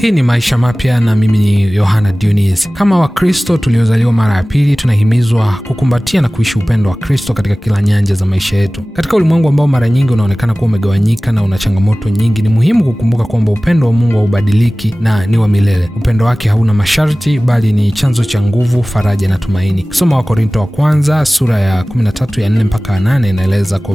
Hii ni Maisha Mapya na mimi ni Yohana Dionis. Kama Wakristo tuliozaliwa mara ya pili, tunahimizwa kukumbatia na kuishi upendo wa Kristo katika kila nyanja za maisha yetu. Katika ulimwengu ambao mara nyingi unaonekana kuwa umegawanyika na una changamoto nyingi, ni muhimu kukumbuka kwamba upendo wa Mungu haubadiliki na ni wa milele. Upendo wake hauna masharti, bali ni chanzo cha nguvu, faraja na tumaini. Kusoma Wakorinto wa kwanza sura ya 13 ya 4 mpaka 8 inaeleza kwa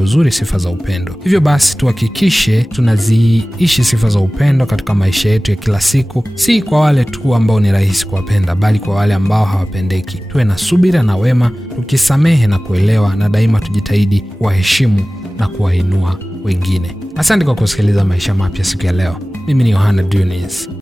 uzuri sifa za upendo. Hivyo basi tuhakikishe tunaziishi sifa za upendo katika maisha yetu ya kila siku, si kwa wale tu ambao ni rahisi kuwapenda, bali kwa wale ambao hawapendeki. Tuwe na subira na wema, tukisamehe na kuelewa, na daima tujitahidi kuwaheshimu na kuwainua wengine. Asante kwa kusikiliza Maisha Mapya siku ya leo. Mimi ni Yohana Dunis.